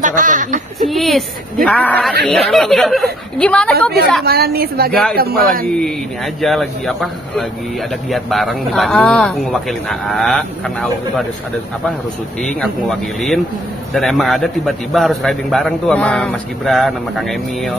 Apa nih? Icis. Ah, jangan, udah. Gimana kok bisa? gimana nih sebagai Enggak, itu teman? mah lagi ini aja, lagi apa? Lagi ada giat bareng di Ah. Bandung. Aku ngewakilin AA karena waktu itu ada ada apa harus syuting, aku ngewakilin. Dan emang ada tiba-tiba harus riding bareng tuh sama Nah. Mas Gibran, sama Kang Emil.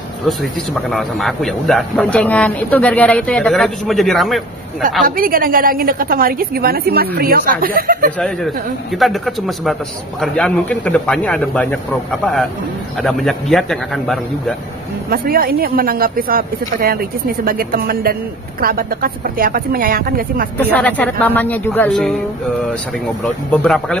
Terus Ricci cuma kenal sama aku ya udah Boncengan. Itu gara-gara itu ya Gara-gara dekat. itu cuma jadi rame. Tapi digadang-gadangin dekat sama Ricis gimana sih Mas Hmm, Prio? Biasa aja, biasa aja. Kita dekat cuma sebatas pekerjaan. Mungkin ke depannya ada banyak pro, apa ada banyak giat yang akan bareng juga. Mas Prio ini menanggapi soal isu percayaan Ricis nih sebagai teman dan kerabat dekat seperti apa sih menyayangkan gak sih Mas Prio? Keseret-seret mamanya juga Aku sih lu. eh, sering ngobrol. Beberapa kali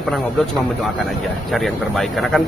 pernah ngobrol cuma mendoakan aja, cari yang terbaik. Karena kan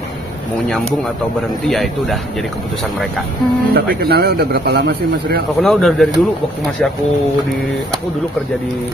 mau nyambung atau berhenti ya itu udah jadi keputusan mereka. Hmm. Tapi kenalnya udah berapa lama sih Mas Rio? Aku kenal udah dari dulu waktu masih aku di aku dulu kerja di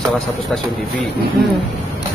salah satu stasiun TV. Hmm.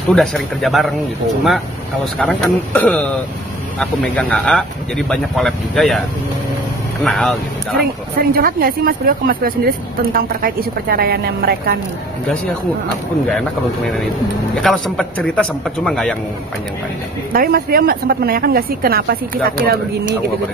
Itu udah sering kerja bareng gitu. Cuma kalau sekarang kan aku megang AA, jadi banyak collab juga ya kenal gitu. dalam Sering, sering curhat nggak sih Mas Prio ke Mas Prio sendiri tentang terkait isu perceraiannya mereka nih? Enggak sih aku, aku pun nggak enak kalau untuk mainan itu. Ya kalau sempet cerita sempet cuma nggak yang panjang-panjang. Tapi Mas Prio sempat menanyakan nggak sih kenapa sih akhirnya nggak begini aku gitu gitu?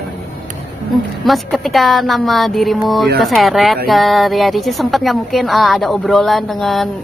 Hmm. Mas ketika nama dirimu Iya, keseret ke Ria Ricis sempat nggak mungkin uh, ada obrolan dengan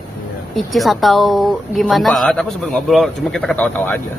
Icis Ya. atau gimana? Sempat, aku sempat ngobrol, cuma kita ketawa-tawa aja.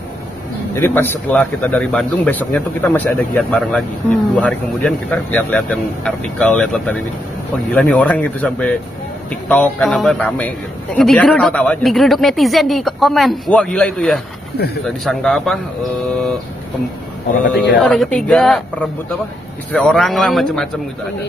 Jadi pas setelah kita dari Bandung, besoknya tuh kita masih ada giat bareng lagi. Hmm. Dua hari kemudian kita lihat-lihatin artikel, lihat-lihat tadi ini. Wah gila nih orang gitu sampai TikTok kan Oh. apa rame gitu. Tapi ya Digeruduk, ketawa-tawa aja. digeruduk netizen di komen. Wah gila itu ya. Sudah disangka apa? eh, pem- Orang eh, ketiga. Orang ketiga. perebut apa? Istri orang lah macam-macam gitu ada.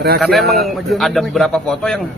Reaksi Karena emang ada beberapa foto yang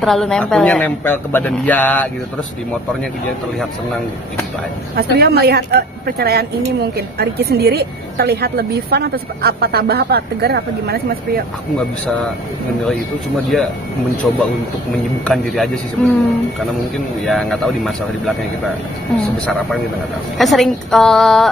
Terlalu nempel akunya ya. nempel ke badan dia gitu terus di motornya dia terlihat senang gitu, gitu aja. Mas Prio melihat eh, perceraian ini mungkin Ricis sendiri terlihat lebih fun atau apa tabah apa tegar apa gimana sih Mas Prio? Aku nggak bisa menilai itu cuma dia mencoba untuk menyibukkan diri aja sih sebenarnya. Hmm. Karena mungkin ya nggak tahu di masalah di belakangnya kita Hmm. sebesar apa yang kita nggak tahu. Kan sering uh,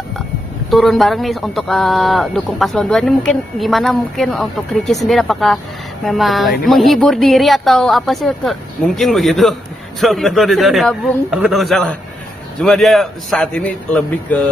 turun bareng nih untuk uh, dukung paslon 2 ini mungkin gimana mungkin untuk Ricis sendiri apakah memang menghibur diri atau apa sih ke Mungkin begitu. So, nggak tahu detailnya. Aku tahu salah. Cuma dia saat ini lebih ke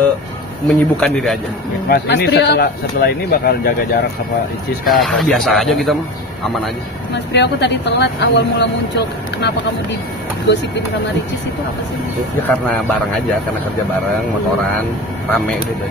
menyibukkan diri aja. Mas, Mas ini Prio- setelah setelah ini bakal jaga jarak sama Icis kah? Ah, biasa aja kita mah, aman aja. Mas Prio aku tadi telat awal mula muncul kenapa kamu digosipin sama Ricis itu apa sih? Ya karena bareng aja, karena kerja bareng, motoran, rame gitu.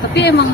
Tapi emang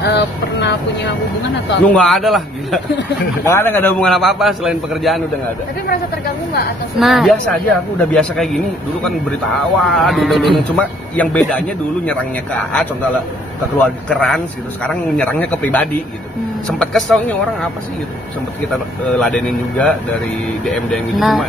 eh, pernah punya hubungan atau Lu nggak ada lah, gila. Nggak ada, nggak ada hubungan apa-apa selain pekerjaan udah nggak ada. Tapi merasa terganggu nggak atas Nah, biasa aja aku udah biasa kayak gini. Dulu kan berita awal dulu dulu cuma yang bedanya dulu nyerangnya ke AA contoh lah ke keluarga kerans gitu. Sekarang nyerangnya ke pribadi gitu. Hmm. sempat kesel nih orang apa sih gitu? Sempat kita eh, ladenin juga dari DM DM gitu. Nah. cuma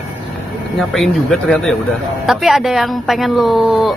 nyapain juga ternyata ya udah tapi ada yang pengen lu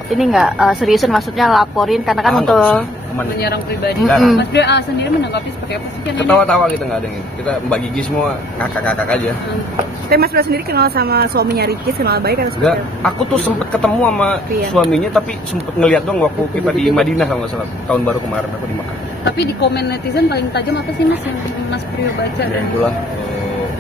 ini nggak uh, seriusin maksudnya laporin karena kan Ah, untuk menyerang pribadi. Mm-mm. Mas Prio ah, sendiri menanggapi seperti apa sih kan ketawa-tawa kita nggak ada yang ini. kita mbak Gigi semua ngakak-ngakak aja Hmm. Tapi Mas Prio sendiri kenal sama suaminya Ricis kenal baik atau Enggak, aku tuh sempet ketemu sama Iya. suaminya tapi sempet ngeliat dong waktu kita di Madinah kalau nggak salah tahun baru kemarin aku di Makkah Tapi di komen netizen paling tajam apa sih Mas yang Mas Prio baca? ya itulah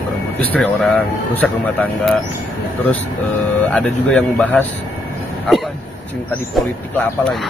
merebut istri orang rusak rumah tangga terus eh, ada juga yang membahas apa cinta di politik lah apa lagi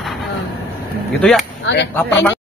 Hmm. gitu ya? Lapar Thank banget